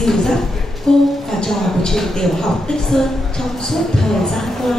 dìu dắt cô và trò của trường tiểu học Tích Sơn trong suốt thời gian qua.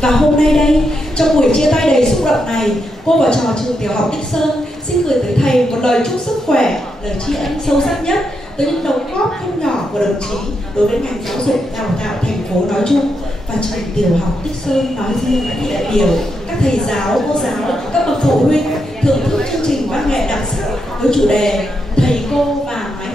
Và hôm nay đây, trong buổi chia tay đầy xúc động này, cô và trò trường tiểu học Tích Sơn xin gửi tới thầy một lời chúc sức khỏe, lời tri ân sâu sắc nhất tới những đóng góp không nhỏ của đồng chí đối với ngành giáo dục đào tạo thành phố nói chung và trường tiểu học Tích Sơn nói riêng các đại biểu, các thầy giáo, cô giáo, các bậc phụ huynh thưởng thức chương trình văn nghệ đặc sắc với chủ đề thầy cô và mái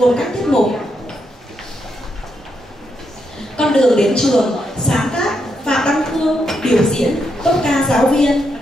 gồm các tiết mục. Con đường đến trường, sáng tác phạm đăng phương biểu diễn tốt ca giáo viên.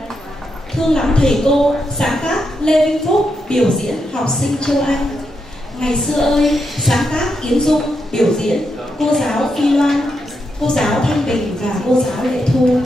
Thương lắm thầy cô, sáng tác lê vinh phúc, biểu diễn học sinh châu anh. Ngày xưa ơi, sáng tác yến dung, biểu diễn cô giáo phi loan, cô giáo thanh bình và cô giáo lệ thu.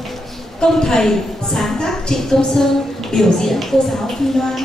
Công thầy sáng tác trịnh công sơn, biểu diễn cô giáo phi loan.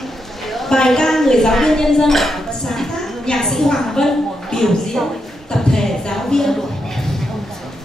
Bài ca người giáo viên nhân dân sáng tác nhạc sĩ hoàng vân, biểu diễn tập thể giáo viên.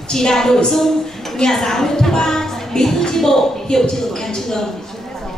Chỉ đạo nội dung, nhà giáo nguyễn thu ba, bí thư chi bộ, hiệu trưởng nhà trường.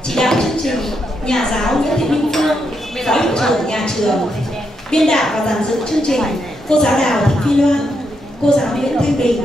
Chỉ đạo chương trình, nhà giáo nguyễn thị minh phương, phó hiệu trưởng nhà trường. Biên đạo và giàn dựng chương trình, cô giáo đào thị phi loan, cô giáo nguyễn thanh bình.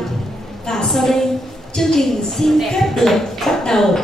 Và sau đây, chương trình xin phép được bắt đầu.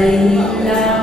Nhưng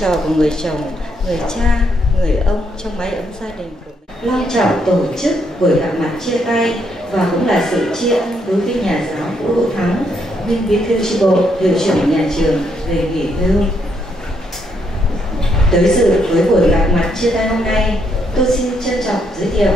trò của người chồng, người cha, người ông trong mái ấm gia đình của mình. Long trọng tổ chức buổi gặp mặt chia tay và cũng là sự tri ân đối với nhà giáo Vũ Hữu Thắng, nguyên bí thư tri bộ, hiệu trưởng nhà trường về nghỉ hưu. Tới dự với buổi gặp mặt chia tay hôm nay, tôi xin trân trọng giới thiệu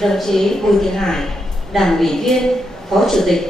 đồng chí Bùi Thị Hải, Đảng ủy viên,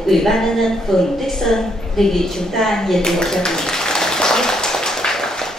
Ủy ban nhân dân phường Tích Sơn đề nghị chúng ta nhiệt liệt chào mừng.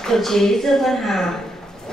Đồng chí Dương Văn Hào,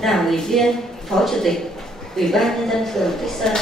Đảng ủy viên, Phó Chủ tịch Ủy ban nhân dân phường Tích Sơn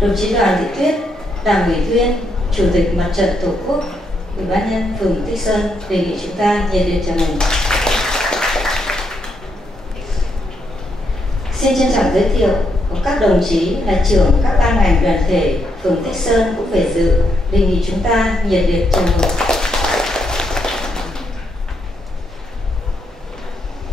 Đồng chí Đoàn Thị Tuyết, Đảng ủy viên, Chủ tịch Mặt trận Tổ quốc, Ủy ban nhân phường Tích Sơn đề nghị chúng ta nhiệt liệt chào mừng. Xin trân trọng giới thiệu các đồng chí là trưởng các ban ngành đoàn thể phường Tích Sơn cũng về dự. Đề nghị chúng ta nhiệt liệt chào mừng.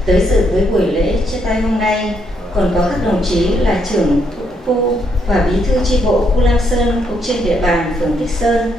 Tới dự với buổi lễ chia tay hôm nay, còn có các đồng chí là trưởng khu và bí thư tri bộ khu Lam Sơn cũng trên địa bàn phường Tích Sơn.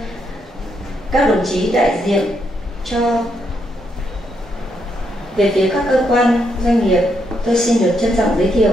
Các đồng chí đại diện cho, về phía các cơ quan, doanh nghiệp, tôi xin được trân trọng giới thiệu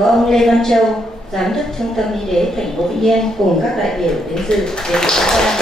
có ông Lê Văn Châu, giám đốc trung tâm y tế thành phố Vĩnh Yên cùng các đại biểu đến dự để chúng ta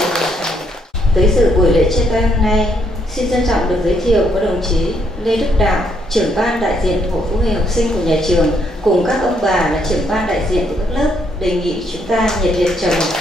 tới dự buổi lễ chia tay hôm nay, xin trân trọng được giới thiệu có đồng chí Lê Đức Đạo, trưởng ban đại diện hội phụ huynh học sinh của nhà trường, cùng các ông bà là trưởng ban đại diện của các lớp, đề nghị chúng ta nhiệt liệt chào mừng.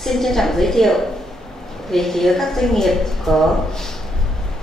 Xin trân trọng giới thiệu về phía các doanh nghiệp có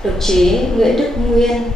đồng chí Nguyễn Đức Nguyên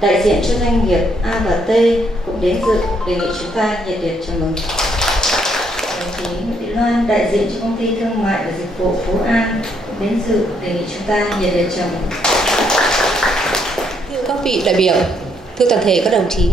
đại diện cho doanh nghiệp A và T cũng đến dự đề nghị chúng ta nhiệt liệt chào mừng đồng chí Nguyễn Thị Loan, đại diện cho công ty thương mại và dịch vụ Phú An cũng đến dự đề nghị chúng ta nhiệt liệt chào mừng thưa các vị đại biểu, thưa toàn thể các đồng chí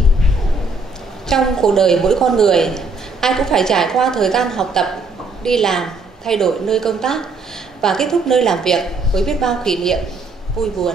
trong cuộc đời mỗi con người, ai cũng phải trải qua thời gian học tập, đi làm, thay đổi nơi công tác và kết thúc nơi làm việc với biết bao kỷ niệm, vui buồn.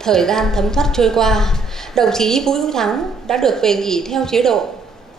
Thời gian thấm thoát trôi qua, đồng chí Vũ Hữu Thắng đã được về nghỉ theo chế độ.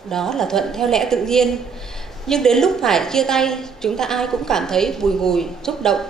Đó là thuận theo lẽ tự nhiên. Nhưng đến lúc phải chia tay, chúng ta ai cũng cảm thấy bùi ngùi, xúc động.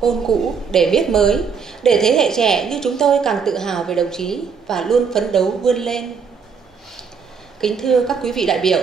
Ôn cũ để biết mới, để thế hệ trẻ như chúng tôi càng tự hào về đồng chí và luôn phấn đấu vươn lên. Kính thưa các quý vị đại biểu,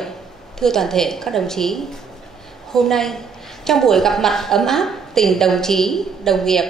thưa toàn thể các đồng chí, Hôm nay, trong buổi gặp mặt ấm áp tình đồng chí, đồng nghiệp,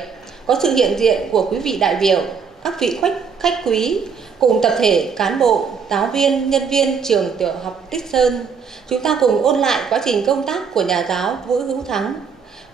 có sự hiện diện của quý vị đại biểu, các vị khách, khách quý, cùng tập thể cán bộ, giáo viên, nhân viên trường tiểu học Tích Sơn, chúng ta cùng ôn lại quá trình công tác của nhà giáo Vũ Hữu Thắng,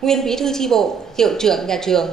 nguyên bí thư tri bộ, hiệu trưởng nhà trường.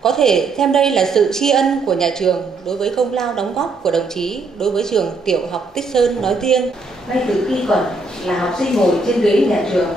Có thể xem đây là sự tri ân của nhà trường đối với công lao đóng góp của đồng chí đối với trường tiểu học Tích Sơn nói riêng. Ngay từ khi còn là học sinh ngồi trên ghế nhà trường,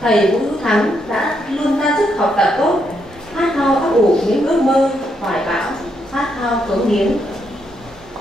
thầy Vũ Hữu Thắng đã luôn ra sức học tập tốt, khát khao ấp ủ những ước mơ, hoài bão, khát khao cống hiến.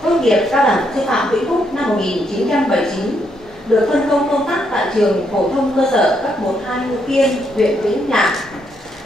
Tốt nghiệp cao đẳng sư phạm Vĩnh Phúc năm 1979, được phân công công tác tại trường phổ thông cơ sở cấp 12 Ngũ Kiên, huyện Vĩnh Lạc.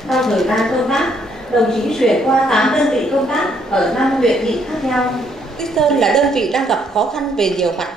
Sau thời gian công tác, đồng chí chuyển qua 8 đơn vị công tác ở 5 huyện thị khác nhau. Tích Sơn là đơn vị đang gặp khó khăn về nhiều mặt.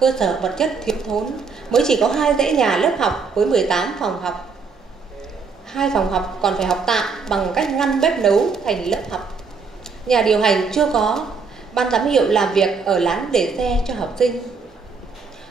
Cơ sở vật chất thiếu thốn, mới chỉ có hai dãy nhà lớp học với 18 phòng học. Hai phòng học còn phải học tạm bằng cách ngăn bếp nấu thành lớp học. Nhà điều hành chưa có, ban giám hiệu làm việc ở lán để xe cho học sinh.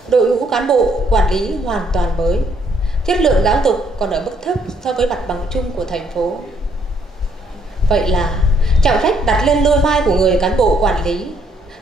Đội ngũ cán bộ quản lý hoàn toàn mới. Chất lượng giáo dục còn ở mức thấp so với mặt bằng chung của thành phố. Vậy là trọng trách đặt lên đôi vai của người cán bộ quản lý.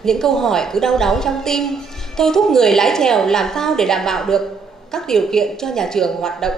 Những câu hỏi cứ đau đáu trong tim, thôi thúc người lái chèo làm sao để đảm bảo được các điều kiện cho nhà trường hoạt động.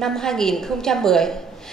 Năm 2010,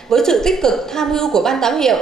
với sự tích cực tham mưu của ban giám hiệu,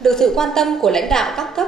được sự quan tâm của lãnh đạo các cấp,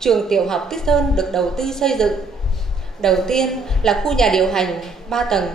trường tiểu học Tích Sơn được đầu tư xây dựng. Đầu tiên là khu nhà điều hành 3 tầng,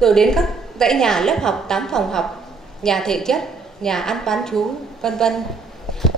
rồi đến các dãy nhà lớp học 8 phòng học, nhà thể chất, nhà ăn bán chú, vân vân.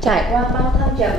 Trải qua bao thăng trầm,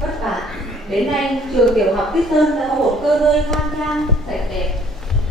vất vả, đến nay trường tiểu học Tích Sơn đã có một cơ ngơi khang trang, sạch đẹp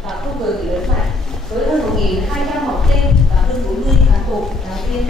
và không ngừng lớn mạnh với hơn 1.200 học sinh và hơn 40 cán bộ giáo viên.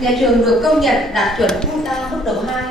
Nhà trường được công nhận đạt chuẩn quốc gia mức độ 2,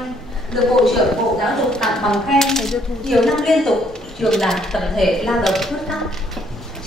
được Bộ trưởng Bộ Giáo dục tặng bằng khen nhiều năm liên tục trường đạt tập thể lao động xuất sắc.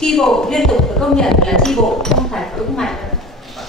Chi bộ liên tục được công nhận là chi bộ trong sạch vững mạnh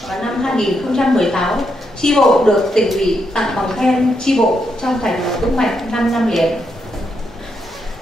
và năm 2016, chi bộ được tỉnh ủy tặng bằng khen chi bộ trong sạch vững mạnh 5 năm liền.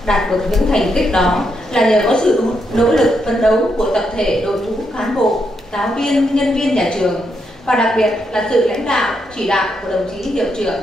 Đạt được những thành tích đó là nhờ có sự nỗ lực phấn đấu của tập thể đội ngũ cán bộ, giáo viên, nhân viên nhà trường và đặc biệt là sự lãnh đạo, chỉ đạo của đồng chí hiệu trưởng.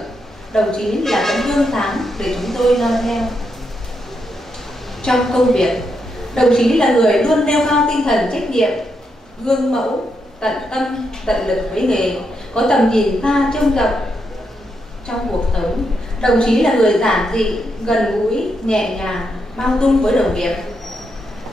Đồng chí là tấm gương sáng để chúng tôi noi theo. Trong công việc, đồng chí là người luôn nêu cao tinh thần trách nhiệm, gương mẫu, tận tâm, tận lực với nghề, có tầm nhìn xa trông rộng trong cuộc sống. Đồng chí là người giản dị, gần gũi, nhẹ nhàng, bao dung với đồng nghiệp.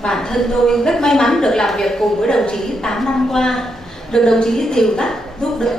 Bản thân tôi rất may mắn được làm việc cùng với đồng chí 8 năm qua, được đồng chí dìu dắt, giúp đỡ.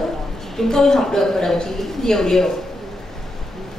Chúng tôi học được từ đồng chí nhiều điều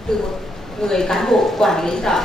từ một người cán bộ quản lý giỏi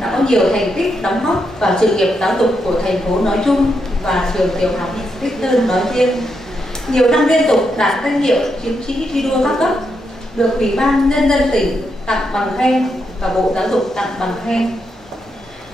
đã có nhiều thành tích đóng góp vào sự nghiệp giáo dục của thành phố nói chung và trường tiểu học Tích Sơn nói riêng. Nhiều năm liên tục đạt danh hiệu chiến sĩ thi đua các cấp, được Ủy ban Nhân dân tỉnh tặng bằng khen và Bộ Giáo dục tặng bằng khen.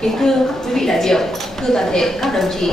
Kính thưa quý vị đại biểu, thưa toàn thể các đồng chí,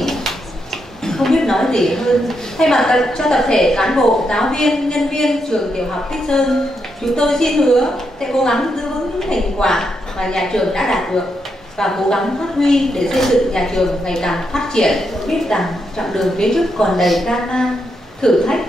không biết nói gì hơn. Thay mặt cho tập thể cán bộ, giáo viên, nhân viên trường tiểu học Tích Sơn, chúng tôi xin hứa sẽ cố gắng giữ vững những thành quả mà nhà trường đã đạt được và cố gắng phát huy để xây dựng nhà trường ngày càng phát triển. Biết rằng chặng đường phía trước còn đầy gian nan, thử thách.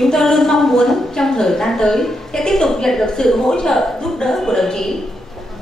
Chúng tôi luôn mong muốn trong thời gian tới sẽ tiếp tục nhận được sự hỗ trợ giúp đỡ của đồng chí.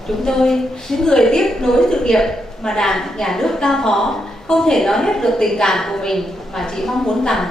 Chúng tôi, những người tiếp nối sự nghiệp mà Đảng, Nhà nước giao phó, không thể nói hết được tình cảm của mình mà chỉ mong muốn rằng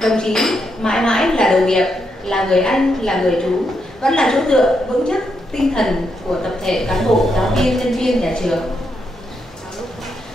đồng chí mãi mãi là đồng nghiệp, là người anh, là người chú, vẫn là chỗ dựa vững chắc tinh thần của tập thể cán bộ, giáo viên, nhân viên nhà trường.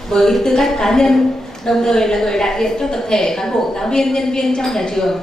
Với tư cách cá nhân, đồng thời là người đại diện cho tập thể cán bộ, giáo viên, nhân viên trong nhà trường,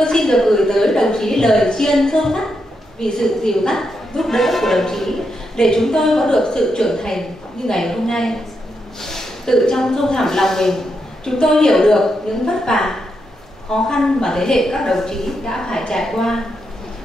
tôi xin được gửi tới đồng chí lời tri ân sâu sắc vì sự dìu dắt, giúp đỡ của đồng chí để chúng tôi có được sự trưởng thành như ngày hôm nay. Tự trong sâu thẳm lòng mình, chúng tôi hiểu được những vất vả, khó khăn mà thế hệ các đồng chí đã phải trải qua.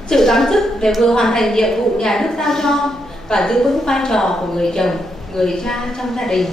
Sự gắng sức để vừa hoàn thành nhiệm vụ nhà nước giao cho và giữ vững vai trò của người chồng, người cha trong gia đình.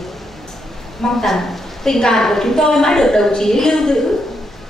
Mong rằng tình cảm của chúng tôi mãi được đồng chí lưu giữ,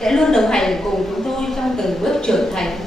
sẽ luôn đồng hành cùng chúng tôi trong từng bước trưởng thành.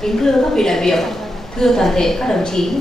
Kính thưa các vị đại biểu, thưa toàn thể các đồng chí,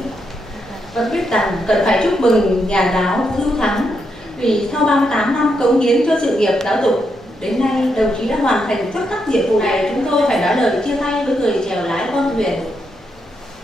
vẫn biết rằng cần phải chúc mừng nhà giáo Hữu Thắng vì sau 38 năm cống hiến cho sự nghiệp giáo dục đến nay đồng chí đã hoàn thành xuất sắc nhiệm vụ này. Chúng tôi phải nói lời chia tay với người chèo lái con thuyền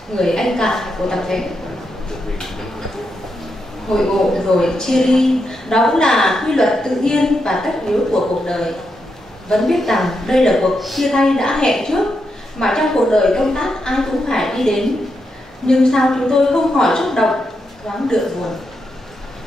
người anh cả của tập thể. Hội ngộ rồi chia ly đó cũng là quy luật tự nhiên và tất yếu của cuộc đời vẫn biết rằng đây là cuộc chia tay đã hẹn trước mà trong cuộc đời công tác ai cũng phải đi đến. Nhưng sao chúng tôi không khỏi xúc động, thoáng được buồn.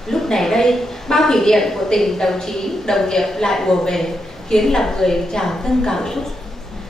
Lúc này đây, bao kỷ niệm của tình đồng chí, đồng nghiệp lại ùa về, khiến lòng người trào dâng cảm xúc.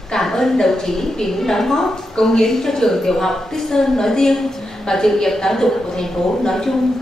Cảm ơn đồng chí vì những đóng góp cống hiến cho trường tiểu học Tích Sơn nói riêng và sự nghiệp giáo dục của thành phố nói chung.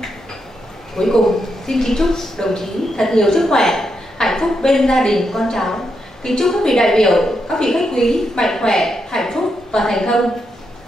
Cuối cùng, xin kính chúc đồng chí thật nhiều sức khỏe, hạnh phúc bên gia đình, con cháu kính chúc các vị đại biểu các vị khách quý mạnh khỏe hạnh phúc và thành công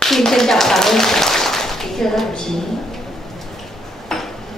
xin trân trọng cảm ơn kính thưa các đồng chí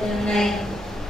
hôm nay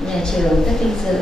nhà trường rất vinh dự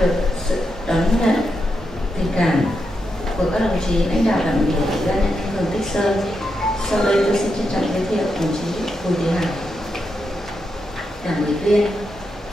được sự đón nhận tình cảm của các đồng chí lãnh đạo đảng ủy ủy ban nhân dân phường Tích Sơn. Sau đây tôi xin trân trọng giới thiệu đồng chí Bùi Thị Hằng, đảng ủy viên,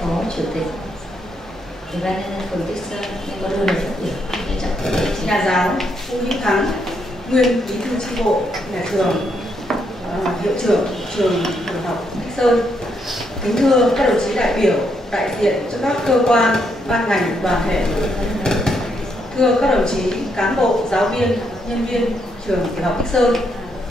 phó chủ tịch ủy ban nhân dân phường Tích Sơn nên có đơn phát biểu trọng nhà giáo Vũ Hữu Thắng, nguyên bí thư chi bộ nhà trường, uh, hiệu trưởng trường tiểu học Tích Sơn. Kính thưa các đồng chí đại biểu, đại diện cho các cơ quan, ban ngành, đoàn thể thưa các đồng chí cán bộ giáo viên nhân viên trường tiểu học Tích Sơn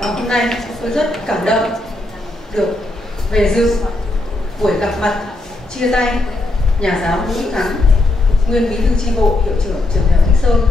à, hôm nay tôi rất cảm động được về dự buổi gặp mặt chia tay nhà giáo Vũ Hữu Thắng nguyên bí thư tri bộ hiệu trưởng trường đại học Vĩnh Sơn.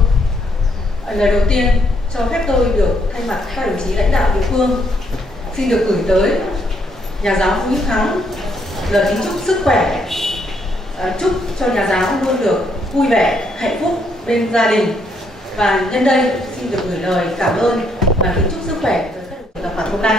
À, lời đầu tiên cho phép tôi được thay mặt các đồng chí lãnh đạo địa phương xin được gửi tới nhà giáo Vũ Hữu Thắng lời kính chúc sức khỏe. À, chúc cho nhà giáo luôn được vui vẻ, hạnh phúc bên gia đình. Và nhân đây xin được gửi lời cảm ơn và kính chúc sức khỏe tới các đồng tập mặt hôm nay.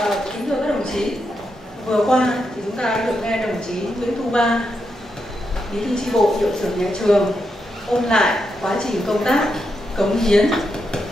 À, kính thưa các đồng chí, vừa qua chúng ta đã được nghe đồng chí Nguyễn Thu Ba, bí thư chi bộ hiệu trưởng nhà trường ôn lại quá trình công tác cống hiến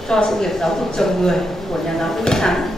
cho sự nghiệp giáo dục chồng người của nhà giáo Nguyễn Thắng.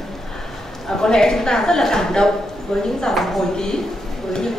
À, có lẽ chúng ta rất là cảm động với những dòng hồi ký với những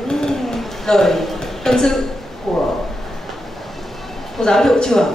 lời tâm sự của cô giáo hiệu trưởng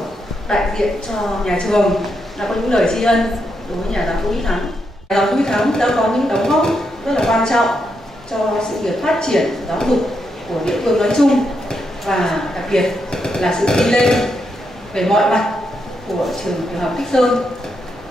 đại diện cho nhà trường đã có những lời tri ân đối với nhà giáo Nguyễn Thắng. Nhà giáo Nguyễn Thắng đã có những đóng góp rất là quan trọng cho sự nghiệp phát triển, giáo dục của địa phương nói chung và đặc biệt là sự đi lên về mọi mặt của trường tiểu học Tích Sơn.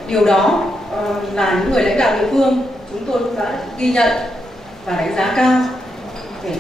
Điều đó ờ, là những người lãnh đạo địa phương chúng tôi cũng đã ghi nhận và đánh giá cao về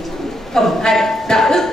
phẩm hạnh, đạo đức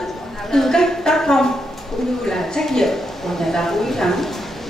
tư cách tác phong cũng như là trách nhiệm của nhà giáo Vũ Hữu Thắng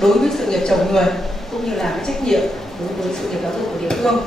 đối với sự nghiệp chồng người cũng như là cái trách nhiệm đối với sự nghiệp giáo dục của địa phương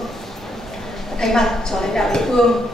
thay mặt cho lãnh đạo địa phương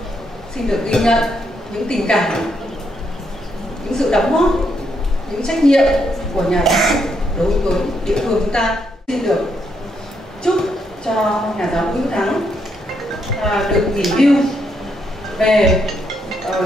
xin được ghi nhận những tình cảm những sự đóng góp những trách nhiệm của nhà giáo đối với địa phương chúng ta. Xin được chúc cho nhà giáo Vũ Hữu Thắng à, được nghỉ hưu về uh,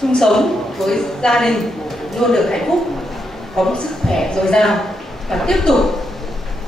chung sống với gia đình luôn được hạnh phúc có một sức khỏe dồi dào và tiếp tục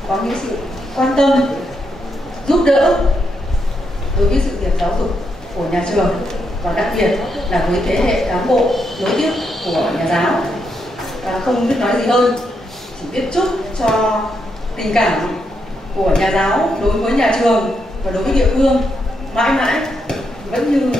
có những sự quan tâm giúp đỡ đối với sự nghiệp giáo dục của nhà trường và đặc biệt là với thế hệ cán bộ nối tiếp của nhà giáo. Và không biết nói gì hơn chỉ biết chúc cho tình cảm của nhà giáo đối với nhà trường và đối với địa phương mãi mãi. Vẫn như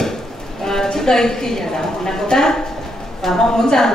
uh, trước đây khi nhà giáo còn đang công tác. Và mong muốn rằng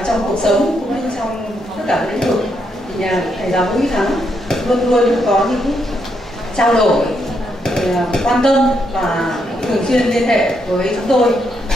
uh, trong cuộc sống cũng như trong tất cả các lĩnh vực thì nhà thầy giáo Nguyễn Thắng luôn luôn có những trao đổi Ờ, quan tâm và thường xuyên liên hệ với chúng tôi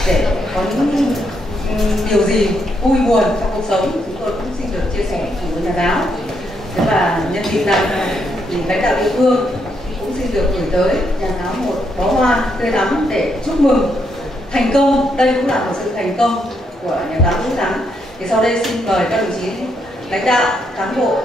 để có những điều gì vui buồn trong cuộc sống, chúng tôi cũng xin được chia sẻ cùng với nhà giáo. Thế và nhân dịp này, thì lãnh đạo địa phương cũng xin được gửi tới nhà giáo một bó hoa tươi thắm để chúc mừng thành công. Đây cũng là một sự thành công của nhà giáo Vũ Thắng. Thì sau đây xin mời các đồng chí lãnh đạo, cán bộ,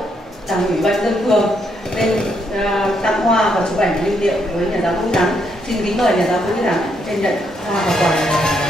đảng ủy ban dân phường lên uh, ờ, tặng hoa và chụp ảnh lưu niệm với nhà giáo Vũ Thắng. Xin kính mời nhà giáo Vũ Thắng. Lên nhận hoa và quà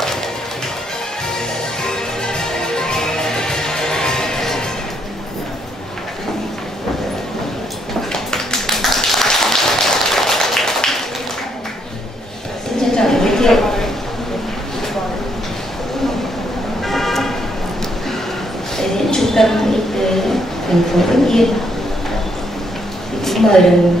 Thì kính mời đồng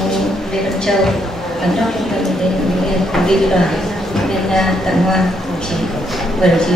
ông Lê Văn Châu, giám đốc trung tâm y tế Hưng Yên cùng đi đoàn bên uh, tặng hoa đồng chí mời đồng chí.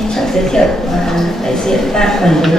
Xin chào giới thiệu à, đại diện ban quản lý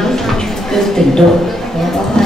cư tỉnh đội của bó hoa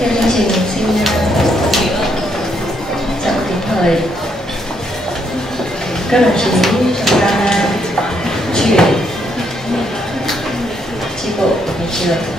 theo chương trình xin à, chào tính kính mời các đồng chí trong ban chuyển. Chi bộ nhà trường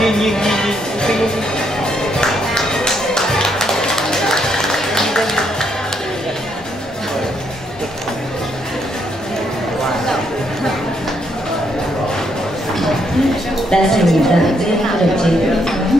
nhìn nhìn nhìn nhìn. Xin luôn đã dành viên cho đồng chí Nguyễn Thắng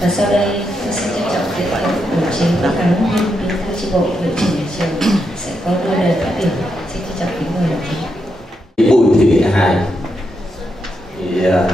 và sau đây tôi xin trân trọng giới thiệu đồng chí Nguyễn Thắng nguyên bí thư chi bộ trưởng nhà trường sẽ có đôi lời phát biểu. Xin trân trọng kính mời đồng chí. Bùi Thị Hải. Thì à,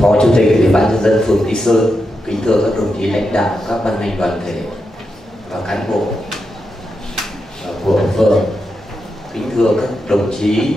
Phó Chủ tịch Ủy ban nhân dân phường Lý Sơn kính thưa các đồng chí lãnh đạo, các ban ngành đoàn thể và cán bộ của phường. Kính thưa các đồng chí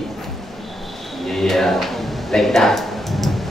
à, lãnh đạo,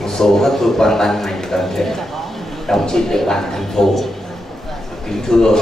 một số các cơ quan ban ngành đoàn thể đóng trên địa bàn thành phố. Kính thưa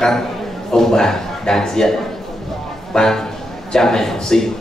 các ông bà, đại diện, ban, cha mẹ học sinh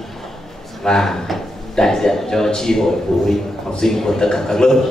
và đại diện cho tri hội phụ huynh, học sinh của tất cả các lớp.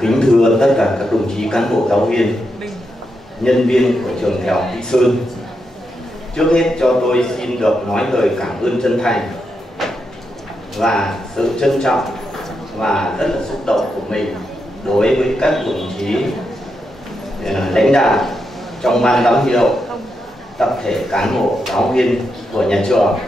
Kính thưa tất cả các đồng chí cán bộ giáo viên, nhân viên của trường đại học Lý Sơn. Trước hết cho tôi xin được nói lời cảm ơn chân thành và sự trân trọng và rất là xúc động của mình đối với các đồng chí ờ, lãnh đạo trong ban giám hiệu, tập thể cán bộ giáo viên của nhà trường.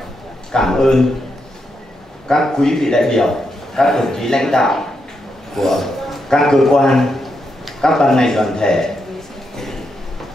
Cảm ơn các quý vị đại biểu các đồng chí lãnh đạo của các cơ quan các ban ngành đoàn thể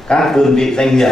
các đơn vị doanh nghiệp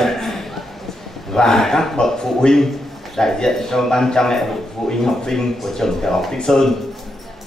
và các bậc phụ huynh đại diện cho ban cha mẹ phụ huynh học sinh của trường tiểu học Tích Sơn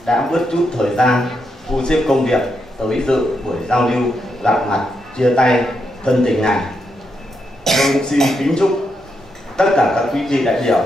đã bớt chút thời gian thu xếp công việc tới dự buổi giao lưu gặp mặt chia tay thân tình này. Tôi xin kính chúc tất cả các quý vị đại biểu,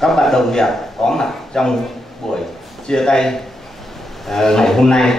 các bạn đồng nghiệp có mặt trong buổi chia tay uh, ngày hôm nay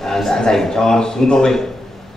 uh, đã dành cho chúng tôi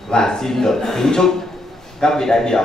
và xin được kính chúc các vị đại biểu,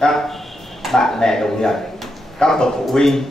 các bạn bè đồng nghiệp, các bậc phụ huynh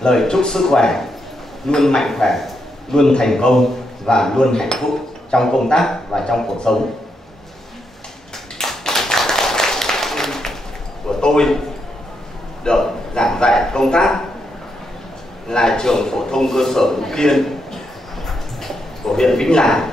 lời chúc sức khỏe, luôn mạnh khỏe, luôn thành công và luôn hạnh phúc trong công tác và trong cuộc sống. Của tôi được giảng dạy công tác là trường phổ thông cơ sở Lục Kiên của huyện Vĩnh Lạc,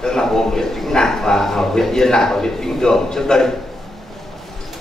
tức là gồm huyện Vĩnh Lạc và à, huyện Yên Lạc và huyện Vĩnh Tường trước đây.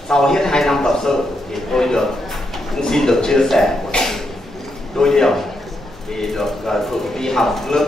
Sau hết hai năm tập sự thì tôi được, cũng xin được chia sẻ một đôi điều. Thì được à, thử đi học lớp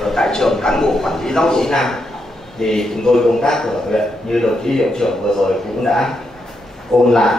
ở tại trường cán bộ quản lý giáo dục nào thì chúng tôi công tác ở huyện như đồng chí hiệu trưởng vừa rồi cũng đã ôn lại.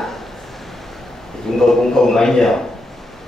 Thì chúng tôi cũng không nói nhiều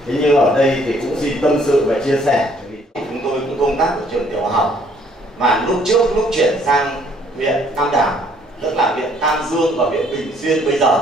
thế nhưng ở đây thì cũng xin tâm sự và chia sẻ chúng tôi cũng công tác ở trường tiểu học. Mà lúc trước lúc chuyển sang huyện Tam Đảo, tức là huyện Tam Dương và huyện Bình Xuyên bây giờ,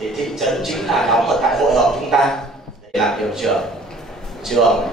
thì thị trấn chính là đóng ở tại hội họp chúng ta. Để làm hiệu trưởng trường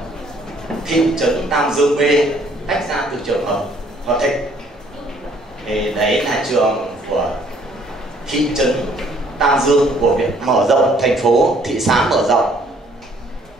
thị trấn Tam Dương B, tách ra từ trường hợp hợp Thịnh. Thì đấy là trường của thị trấn Tam Dương của huyện mở rộng, thành phố thị xã mở rộng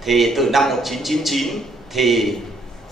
thì từ năm 1999 thì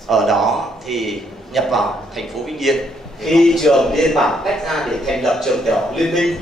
ở đó thì nhập vào thành phố Vĩnh Yên. Khi trường liên bản tách ra để thành lập trường tiểu học liên minh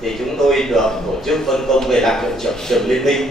thì chúng tôi được tổ chức phân công về làm hiệu trưởng trường liên minh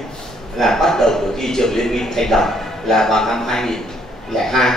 là bắt đầu từ khi trường liên minh thành lập là vào năm 2002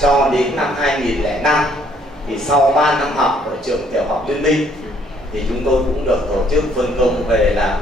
cho đến năm 2005 thì sau 3 năm học ở trường tiểu học liên minh thì chúng tôi cũng được tổ chức phân công về làm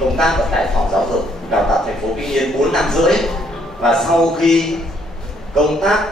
công tác ở tại phòng giáo dục đào tạo thành phố Vĩnh Yên 4 năm rưỡi. Và sau khi công tác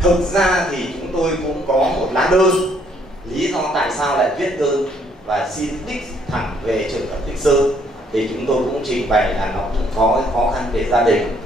thực ra thì chúng tôi cũng có một lá đơn. Lý do tại sao lại viết đơn và xin đích thẳng về trường hợp Tích sư thì chúng tôi cũng trình bày là nó cũng có khó khăn về gia đình.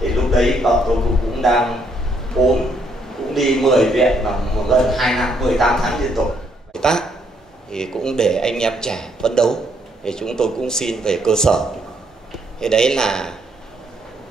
Thì lúc đấy vợ tôi cũng, cũng đang ốm cũng đi 10 viện mà gần 2 năm 18 tháng liên tục. Tác thì cũng để anh em trẻ phấn đấu. Thì chúng tôi cũng xin về cơ sở thì đấy là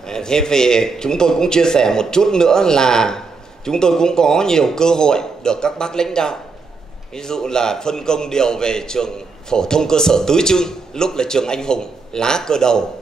à, thế về chúng tôi cũng chia sẻ một chút nữa là chúng tôi cũng có nhiều cơ hội được các bác lãnh đạo. Ví dụ là phân công điều về trường phổ thông cơ sở tứ trưng, lúc là trường anh hùng, lá cơ đầu,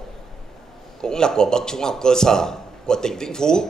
cũng là của bậc trung học cơ sở của tỉnh vĩnh phú.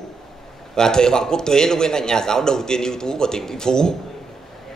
Và thầy hoàng quốc tuế lúc ấy là nhà giáo đầu tiên ưu tú của tỉnh vĩnh phú.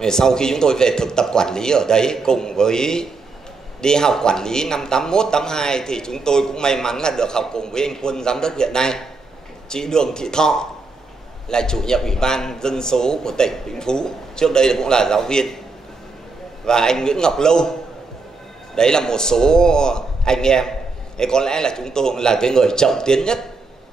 Về sau khi chúng tôi về thực tập quản lý ở đấy cùng với đi học quản lý năm 81, 82 thì chúng tôi cũng may mắn là được học cùng với anh Quân giám đốc hiện nay. Chị Đường Thị Thọ là chủ nhiệm ủy ban dân số của tỉnh Vĩnh Phú trước đây cũng là giáo viên. Và anh Nguyễn Ngọc Lâu đấy là một số anh em. Thế có lẽ là chúng tôi là cái người trọng tiến nhất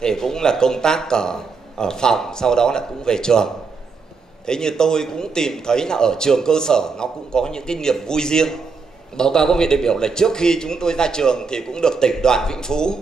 thì cũng là công tác ở ở phòng sau đó là cũng về trường. Thế như tôi cũng tìm thấy là ở trường cơ sở nó cũng có những cái niềm vui riêng báo cáo các vị đại biểu là trước khi chúng tôi ra trường thì cũng được tỉnh đoàn Vĩnh Phú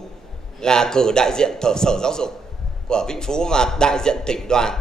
là cử đại diện thờ sở giáo dục của Vĩnh Phú và đại diện tỉnh đoàn.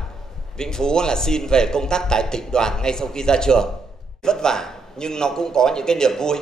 Vĩnh Phú là xin về công tác tại tỉnh đoàn ngay sau khi ra trường. Vất vả, nhưng nó cũng có những cái niềm vui.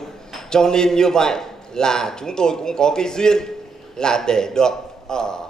Cho nên như vậy là chúng tôi cũng có cái duyên là để được ở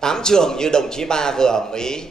tám trường như đồng chí ba vừa mới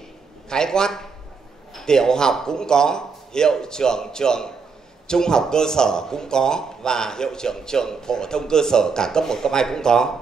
khái quát. Tiểu học cũng có, hiệu trưởng trường trung học cơ sở cũng có và hiệu trưởng trường phổ thông cơ sở cả cấp 1 cấp 2 cũng có.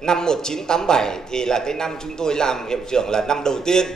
Năm 1987 thì là cái năm chúng tôi làm hiệu trưởng là năm đầu tiên,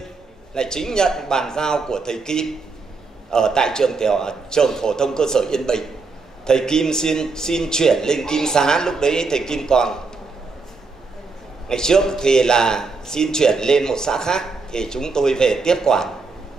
là chính nhận bàn giao của thầy Kim ở tại trường tiểu, trường phổ thông cơ sở Yên Bình. Thầy Kim xin xin chuyển lên Kim Xá, lúc đấy thầy Kim còn. Ngày trước thì là xin chuyển lên một xã khác, thì chúng tôi về tiếp quản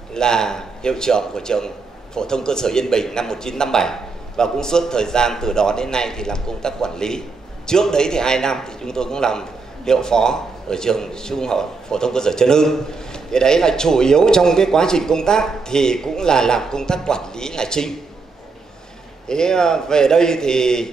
là hiệu trưởng của trường phổ thông cơ sở Yên Bình năm 1957 và cũng suốt thời gian từ đó đến nay thì làm công tác quản lý. Trước đấy thì hai năm thì chúng tôi cũng làm liệu phó ở trường trung học phổ thông cơ sở Trần Hưng. Cái đấy là chủ yếu trong cái quá trình công tác thì cũng là làm công tác quản lý là chính. Thế ờ, về đây thì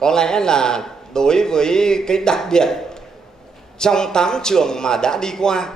có lẽ là đối với cái đặc biệt trong 8 trường mà đã đi qua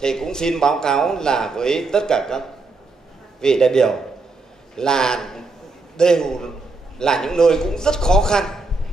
thì cũng xin báo cáo là với tất cả các vị đại biểu là đều là những nơi cũng rất khó khăn.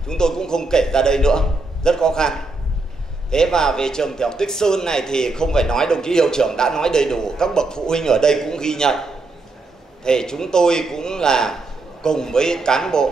Chúng tôi cũng không kể ra đây nữa, rất khó khăn. Thế và về trường tiểu học tích sơn này thì không phải nói đồng chí hiệu trưởng đã nói đầy đủ, các bậc phụ huynh ở đây cũng ghi nhận. Thì chúng tôi cũng là cùng với cán bộ,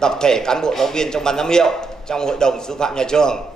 tập thể cán bộ giáo viên trong ban giám hiệu, trong hội đồng sư phạm nhà trường,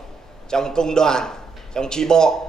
trong công đoàn, trong tri bộ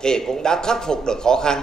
thì cũng đã khắc phục được khó khăn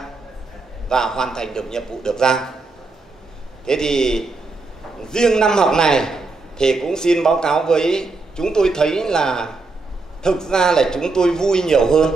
và hoàn thành được nhiệm vụ được giao thế thì riêng năm học này thì cũng xin báo cáo với chúng tôi thấy là thực ra là chúng tôi vui nhiều hơn.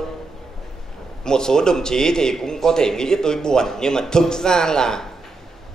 Một số đồng chí thì cũng có thể nghĩ tôi buồn, nhưng mà thực ra là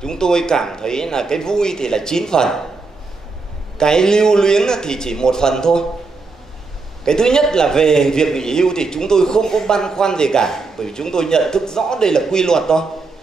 chúng tôi cảm thấy là cái vui thì là 9 phần. Cái lưu luyến thì chỉ một phần thôi. Cái thứ nhất là về việc nghỉ hưu thì chúng tôi không có băn khoăn gì cả, bởi vì chúng tôi nhận thức rõ đây là quy luật thôi.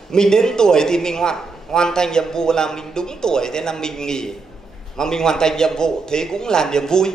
Mình đến tuổi thì mình hoạt hoàn thành nhiệm vụ là mình đúng tuổi, thế là mình nghỉ. Mà mình hoàn thành nhiệm vụ, thế cũng là niềm vui.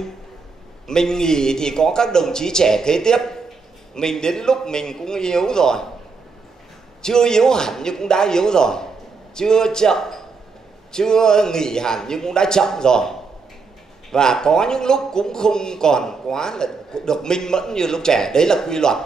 Mình nghỉ thì có các đồng chí trẻ kế tiếp. Mình đến lúc mình cũng yếu rồi. Chưa yếu hẳn nhưng cũng đã yếu rồi. Chưa chậm, chưa nghỉ hẳn nhưng cũng đã chậm rồi. Và có những lúc cũng không còn quá là được minh mẫn như lúc trẻ. Đấy là quy luật.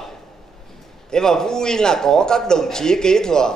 Thế mà vui là có các đồng chí kế thừa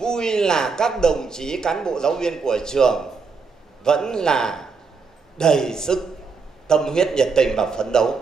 vui là các đồng chí cán bộ giáo viên của trường vẫn là đầy sức, tâm huyết, nhiệt tình và phấn đấu.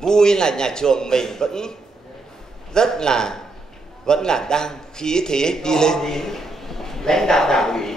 Vui là nhà trường mình vẫn rất là, vẫn là đang khí thế đi lên. Lãnh đạo đảng ủy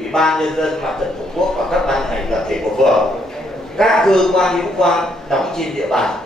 ủy ban nhân dân mặt trận tổ quốc và các ban ngành đoàn thể của phường. Các cơ quan hữu quan đóng trên địa bàn.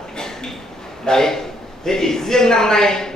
Đấy, thế thì riêng năm nay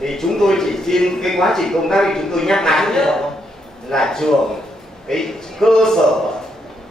thì chúng tôi chỉ xin cái quá trình công tác thì chúng tôi nhắc lại nhất là trường cái cơ sở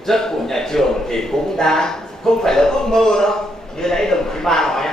chất của nhà trường thì cũng đã không phải là ước mơ đâu. Như nãy đồng chí ba nói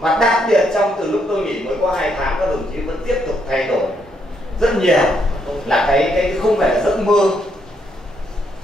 mà đặc biệt trong từ lúc tôi nghỉ mới có hai tháng các đồng chí vẫn tiếp tục thay đổi rất nhiều. Là cái cái không phải là giấc mơ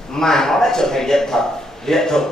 mà nó đã trở thành hiện thực hiện thực.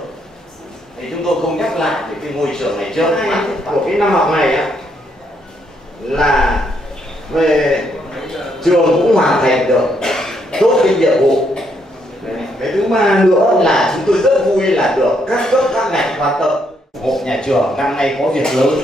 Thì chúng tôi không nhắc lại về cái môi trường này trước. Của cái năm học này á là về trường cũng hoàn thành được, tốt cái nhiệm vụ. Cái thứ ba nữa là chúng tôi rất vui là được các cấp, các ngành quan tâm. Một nhà trường năm nay có việc lớn.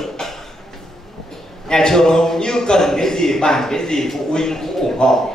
Nhà trường hầu như cần cái gì, bàn cái gì, phụ huynh cũng ủng hộ.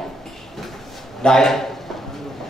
Đấy,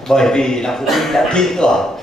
bởi vì là phụ huynh đã tin tưởng,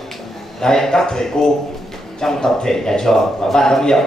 đấy, các thầy cô trong tập thể nhà trường và ban giám hiệu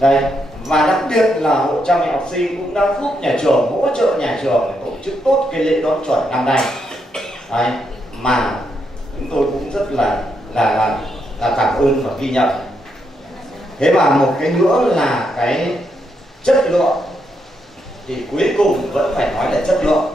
đây và đặc biệt là hội cha mẹ học sinh cũng đã giúp nhà trường hỗ trợ nhà trường để tổ chức tốt cái lễ đón chuẩn năm nay. Đấy, mà chúng tôi cũng rất là là là, là cảm ơn và ghi nhận. Thế và một cái nữa là cái chất lượng. Thì cuối cùng vẫn phải nói là chất lượng.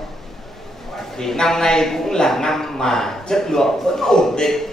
Thì năm nay cũng là năm mà chất lượng vẫn ổn định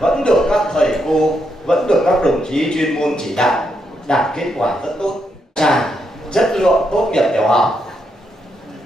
vẫn được các thầy cô vẫn được các đồng chí chuyên môn chỉ đạo đạt kết quả rất tốt trả chất lượng tốt nghiệp tiểu học.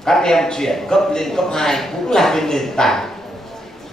Các em chuyển cấp lên cấp 2 cũng là cái nền tảng.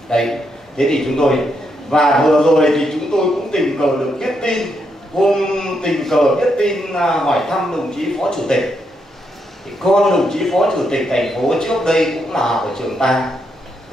Đấy, thế thì chúng tôi, và vừa rồi thì chúng tôi cũng tình cờ được biết tin, hôm tình cờ biết tin à, hỏi thăm đồng chí phó chủ tịch. Thì con đồng chí phó chủ tịch thành phố trước đây cũng là học ở trường ta.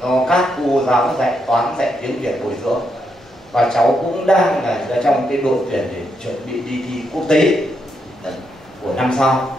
Do các cô giáo dạy toán, dạy tiếng việt bồi dưỡng và cháu cũng đang là trong cái đội tuyển để chuẩn bị đi thi quốc tế của năm sau.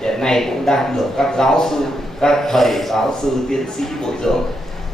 Hiện nay cũng đang được các giáo sư, các thầy giáo sư, tiến sĩ bồi dưỡng.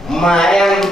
Mà em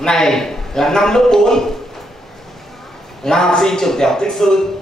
này là năm lớp 4 là học sinh trường tiểu học tích sư,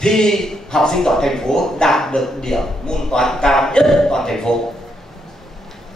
thi học sinh toàn thành phố, đạt được điểm môn toán cao nhất toàn thành phố.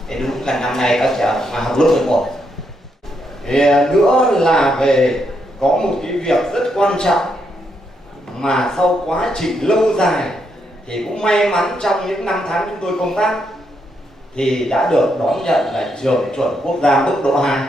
Thì đúng là năm nay các trẻ mà học lớp 11 thì à, nữa là về có một cái việc rất quan trọng mà sau quá trình lâu dài thì cũng may mắn trong những năm tháng chúng tôi công tác thì đã được đón nhận là trường chuẩn quốc gia mức độ 2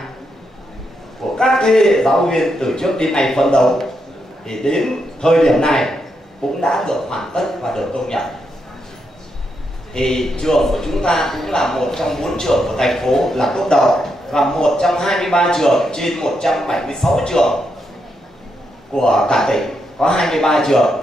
của các thế hệ giáo viên từ trước đến nay phấn đấu. Thì đến thời điểm này cũng đã được hoàn tất và được công nhận. Thì trường của chúng ta cũng là một trong bốn trường của thành phố là tốt đầu và một trong 23 trường trên 176 trường của cả tỉnh có 23 trường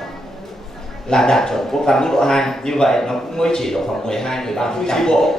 là đạt chuẩn quốc gia mức độ 2 như vậy nó cũng mới chỉ độ khoảng 12 13 phần trăm. bộ.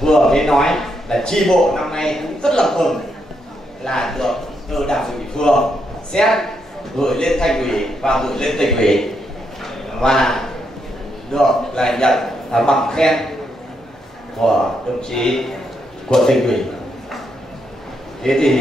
Vừa mới nói là chi bộ năm nay cũng rất là mừng là được từ đảng ủy phường xét gửi lên thành ủy và gửi lên tỉnh ủy. Và được là nhận bằng khen của đồng chí của tỉnh ủy thế thì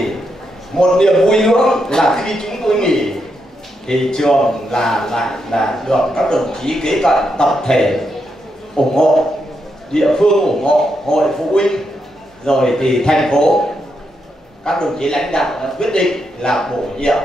một niềm vui nữa là khi chúng tôi nghỉ thì trường là lại là được các đồng chí kế cận tập thể ủng hộ, địa phương ủng hộ, hội phụ huynh. Rồi thì thành phố, các đồng chí lãnh đạo đã quyết định là bổ nhiệm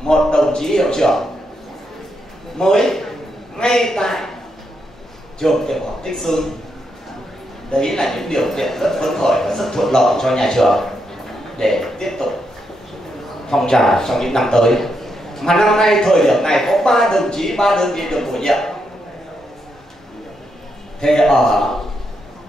một đồng chí hiệu trưởng mới ngay tại trường tiểu học Tích Sương đấy là những điều kiện rất phấn khởi và rất thuận lợi cho nhà trường để tiếp tục phong trào trong những năm tới. Mà năm nay, thời điểm này có ba đồng chí, ba đơn vị được bổ nhiệm. Thế ở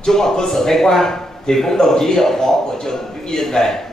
trung học cơ sở Thanh Quang thì cũng đồng chí hiệu phó của trường Vĩnh Yên về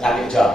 làm hiệu trưởng.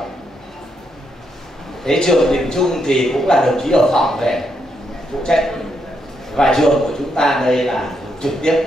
Thế trường Đình Trung thì cũng là đồng chí ở phòng về phụ trách. Và trường của chúng ta đây là trực tiếp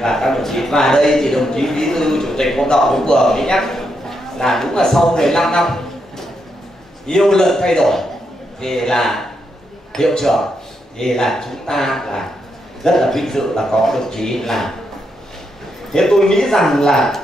là các đồng chí và đây thì đồng chí bí thư, chủ tịch công đoàn cũng vừa mới nhắc là đúng là sau 15 năm, nhiều lần thay đổi thì là hiệu trưởng, thì là chúng ta là rất là vinh dự là có đồng chí là thế tôi nghĩ rằng là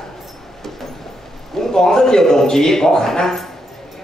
cũng có rất nhiều đồng chí có khả năng.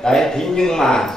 Đấy, thế nhưng mà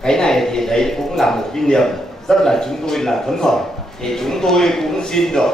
cái này thì đấy cũng là một kinh nghiệm rất là chúng tôi là phấn khởi. Thì chúng tôi cũng xin được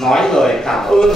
nói lời cảm ơn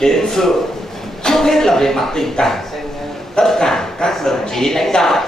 đến sự. Trước hết là về mặt tình cảm. Tất cả các đồng chí lãnh đạo,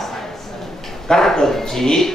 các đồng chí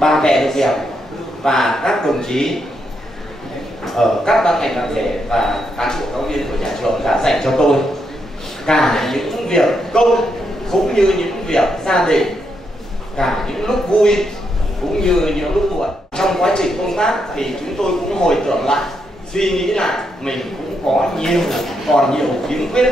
ba mẹ được việc và các đồng chí ở các ban ngành đoàn thể và cán bộ giáo viên của nhà trường đã dành cho tôi. Cả những việc công cũng như những việc gia đình, cả những lúc vui cũng như những lúc buồn. Trong quá trình công tác thì chúng tôi cũng hồi tưởng lại suy nghĩ là mình cũng có nhiều, còn nhiều khiếm khuyết.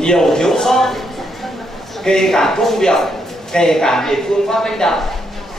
Nhiều thiếu sót. Kể cả công việc, kể cả về phương pháp lãnh đạo,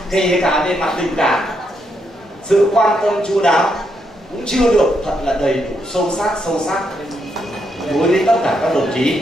kể cả về mặt tình cảm, sự quan tâm chu đáo cũng chưa được thật là đầy đủ sâu sắc sâu sắc đối với tất cả các đồng chí.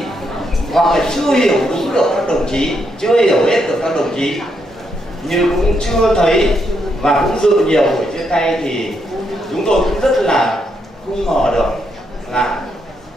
Hoặc là chưa hiểu đúng được các đồng chí, chưa hiểu hết được các đồng chí. Như cũng chưa thấy và cũng dự nhiều buổi chia tay thì chúng tôi cũng rất là không ngờ được là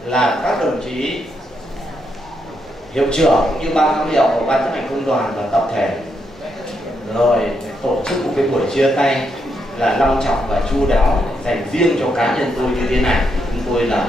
là các đồng chí hiệu trưởng cũng như ban giám hiệu và ban chấp hành công đoàn và tập thể, rồi tổ chức một cái buổi chia tay là long trọng và chu đáo dành riêng cho cá nhân tôi như thế này. Chúng tôi là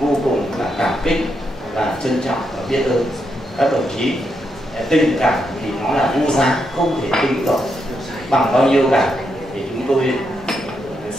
vô cùng là cảm kích và trân trọng và biết ơn các đồng chí. Tình cảm thì nó là vô giá, không thể tính được bằng bao nhiêu cả. Thì chúng tôi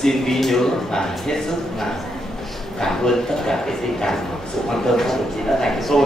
xin ghi nhớ và hết sức là cảm ơn tất cả cái tình cảm sự quan tâm các đồng chí đã dành cho tôi.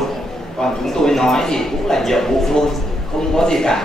Còn chúng tôi nói thì cũng là nhiệm vụ thôi, không có gì cả.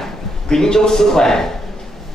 Kính chúc sức khỏe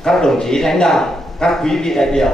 các đồng chí lãnh đạo, các quý vị đại biểu,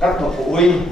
các bậc phụ huynh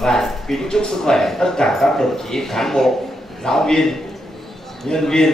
và kính chúc sức khỏe tất cả các đồng chí cán bộ, giáo viên, nhân viên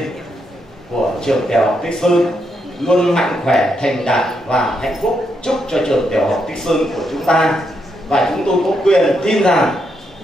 của trường tiểu học Tích Sơn. Luôn mạnh khỏe, thành đạt và hạnh phúc. Chúc cho trường tiểu học Tích Sơn của chúng ta và chúng tôi có quyền tin rằng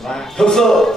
và thực sự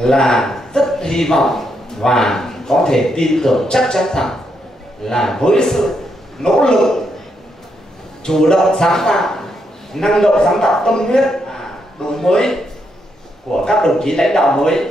là rất hy vọng và có thể tin tưởng chắc chắn rằng là với sự nỗ lực, chủ động sáng tạo, năng động sáng tạo tâm huyết à, đổi mới của các đồng chí lãnh đạo mới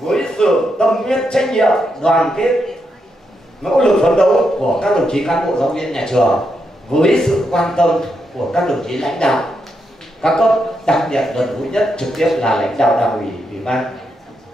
với sự tâm huyết, trách nhiệm, đoàn kết, nỗ lực phấn đấu của các đồng chí cán bộ giáo viên nhà trường với sự quan tâm của các đồng chí lãnh đạo các cấp đặc biệt gần gũi nhất trực tiếp là lãnh đạo đảng ủy ủy ban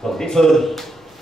phường Vĩnh phương.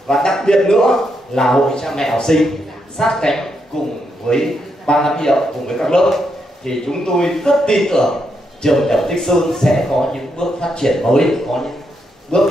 Và đặc biệt nữa là hội cha mẹ học sinh sát cánh cùng với ban giám hiệu, cùng với các lớp. Thì chúng tôi rất tin tưởng trường tiểu Tích Sơn sẽ có những bước phát triển mới, có những bước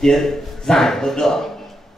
tiến dài hơn nữa.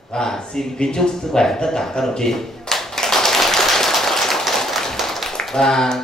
Và xin kính chúc sức khỏe tất cả các đồng chí. Và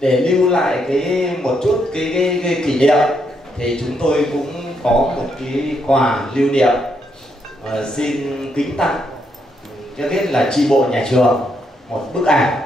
để lưu lại cái một chút cái, cái, cái kỷ niệm thì chúng tôi cũng có một cái quà lưu niệm. Uh, xin kính tặng trước hết là tri bộ nhà trường một bức ảnh.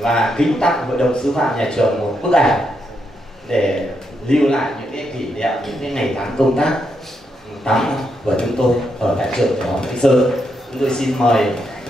Và kính tặng hội đồng sư phạm nhà trường một bức ảnh để lưu lại những cái kỷ niệm những cái ngày tháng công tác ừ, tám năm của chúng tôi ở tại trường tiểu học Thanh Sơn. Chúng tôi xin mời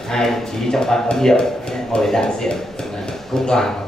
hai đồng chí trong ban giám hiệu mời đại diện ừ, công đoàn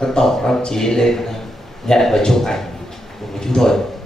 các tổ các đồng chí lên ờ, nhận và chụp ảnh cùng với chúng tôi.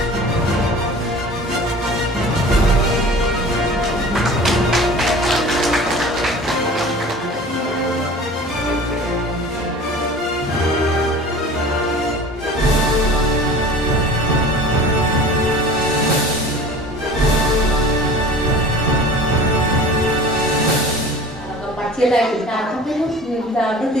Nhưng rất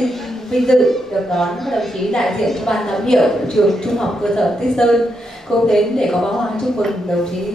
vinh, dự được đón các đồng chí đại diện cho ban giám hiệu trường trung học cơ sở Tích Sơn cùng đến để có báo hoa chúc mừng đồng chí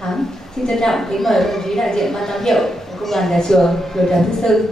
Thắng. Xin trân trọng kính mời đồng chí đại diện ban giám hiệu công đoàn nhà trường trường trần Tích Sơn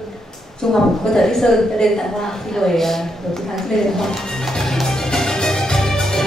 trung học cơ sở Tích Sơn đã lên tặng hoa. Xin mời ờ, đồng chí Thắng lên tặng hoa.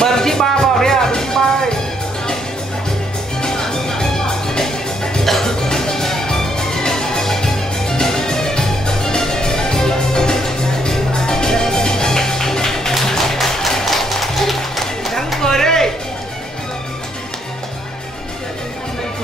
Mời đồng chí ba vào đây ạ, đồng chí ba ơi.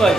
Người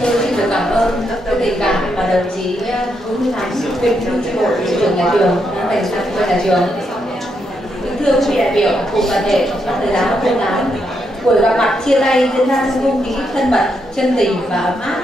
Tôi xin được cảm ơn các tình cảm mà đồng chí ờ, cũng như Thắng, trưởng thư bộ trường nhà trường đã dành tặng cho nhà trường. Kính thưa quý vị đại biểu cùng toàn thể ban thầy giáo cô giáo, buổi gặp mặt chia tay diễn ra trong không khí thân mật, chân tình và ấm áp,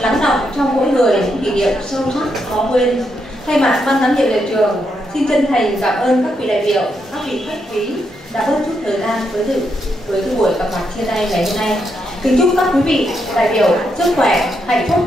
lắng đọng trong mỗi người những kỷ niệm sâu sắc khó quên. Thay mặt ban giám hiệu nhà trường, xin chân thành cảm ơn các vị đại biểu, các vị khách quý đã bớt chút thời gian với dự với cái buổi gặp mặt chia tay ngày hôm nay. Kính chúc các quý vị đại biểu sức khỏe, hạnh phúc.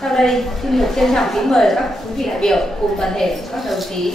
Sau đây, xin được trân trọng kính mời các quý vị đại biểu cùng toàn thể các đồng chí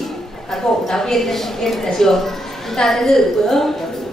cán bộ giáo viên nhân viên nhà trường chúng ta sẽ dự bữa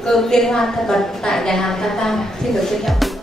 cơm liên hoan thân mật tại nhà hàng Tam Tam. Xin được trân trọng.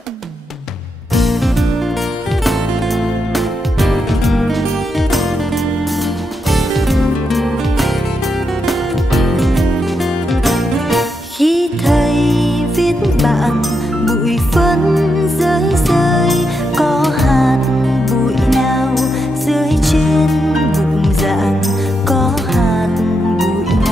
问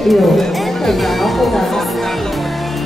các quý kể đại biểu thầy giáo cô giáo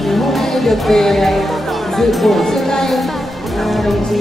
ngày hôm nay được về dự buổi trưa nay à, đồng chí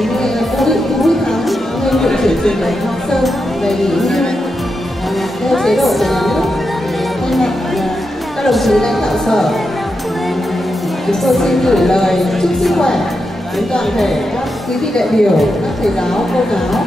cố định vũ thắng, nguyên hiệu trưởng trường đại học sơn về nghỉ hưu theo chế độ của nhà nước. Thay mặt à, các đồng chí lãnh đạo sở chúng tôi xin gửi lời chúc sức khỏe đến toàn thể các quý vị đại biểu, các thầy giáo, cô giáo.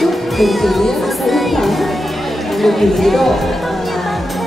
Chúc đồng chí vũ thắng được nghỉ chế độ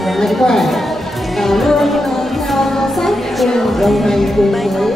mạnh khỏe. Và luôn ờ, theo sách cùng đồng hành cùng với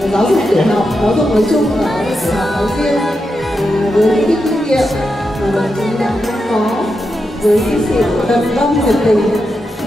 ờ, giáo dục tiểu học, giáo dục nói chung và giáo dục tiểu học nói riêng. Với những cái kinh nghiệm mà đồng chí đã có với cái sự tận tâm nhiệt tình,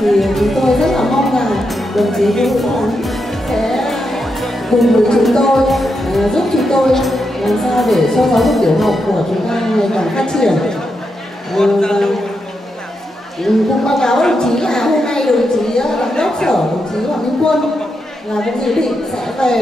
thì chúng tôi rất là mong rằng đồng chí Vũ Thắng sẽ cùng với chúng tôi ờ, giúp chúng tôi làm sao để cho giáo dục tiểu học của chúng ta ngày càng phát triển cũng báo cáo đồng chí là hôm nay đồng chí ờ, giám đốc sở đồng chí hoàng minh quân là cũng dự định sẽ về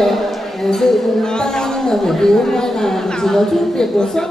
ờ, dự ta nhưng mà buổi vì hôm nay là chỉ có chút việc đột xuất.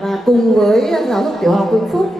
Và cùng với giáo dục tiểu học vĩnh phúc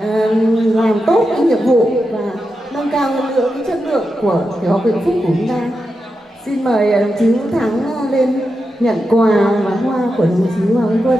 ờ, làm tốt cái nhiệm vụ và nâng cao hơn nữa cái chất lượng của tiểu học vĩnh phúc của chúng ta. Xin mời đồng chí Thắng lên nhận quà và hoa của đồng chí Hoàng Minh Quân.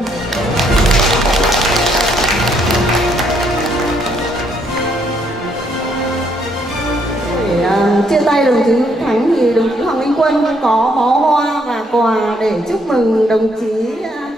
Chia tay đồng chí Thắng thì đồng chí Hoàng Minh Quân có bó hoa và quà để chúc mừng đồng chí à,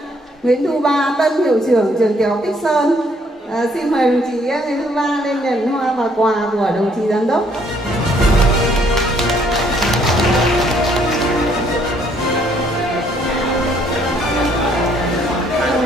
Nguyễn Thu Ba tân hiệu trưởng trường tiểu học Tích Sơn. À, xin mời đồng chí à, Nguyễn Thu Ba lên nhận hoa và quà của đồng chí giám đốc.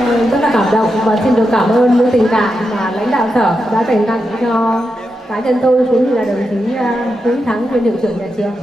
Vâng, rất là cảm động và xin được cảm ơn những tình cảm mà lãnh đạo sở đã dành tặng cho cá nhân tôi cũng như là đồng chí à, Nguyễn Thắng nguyên hiệu trưởng nhà trường.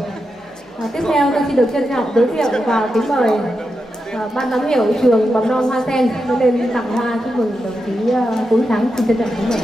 À, tiếp theo tôi xin được trân trọng giới thiệu và kính mời à, ban giám hiệu trường mầm non Hoa Sen lên tặng hoa chúc mừng đồng chí à, Nguyễn Thắng xin trân trọng kính mời.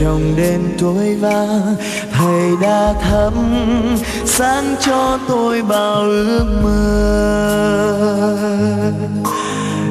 Trong đêm tối vàng thầy đã thắp sáng cho tôi bao ước mơ.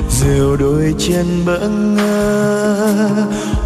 Dìu đôi chân bỡ ngơ,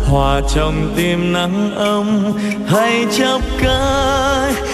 hòa trong tim nắng ấm hay chắp cánh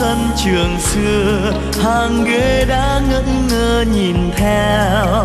sân trường xưa, hàng ghế đã ngẩn ngơ nhìn theo.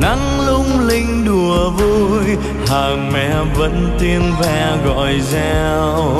Nắng lung linh đùa vui, hàng mẹ vẫn tiếng ve gọi reo.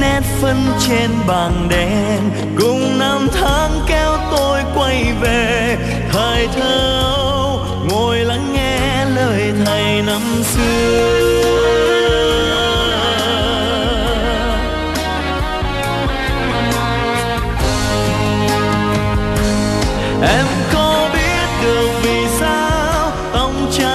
Nét phân trên bảng đen, cùng năm tháng kéo tôi quay về, thời thơ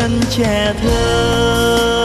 chân trẻ thơ.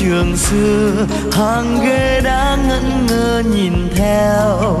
Trường xưa, hàng ghế đã ngẩn ngơ nhìn theo.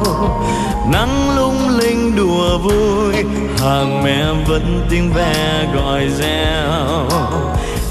Nắng lung linh đùa vui, hàng mẹ vẫn tiếng ve gọi reo.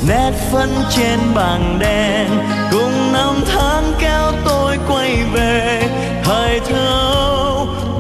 Nét phấn trên bảng đen, cùng năm tháng kéo tôi quay về. Thời thơ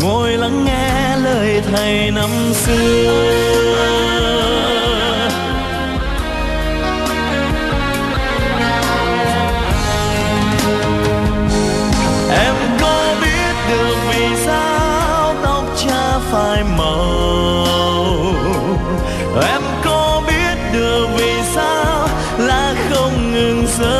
ngồi lắng nghe lời thầy năm xưa.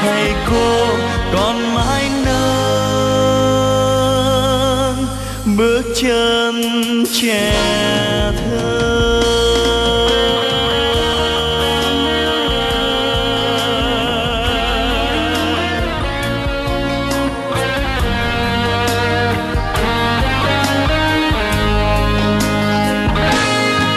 Thầy cô còn mãi nâng bước chân trẻ thơ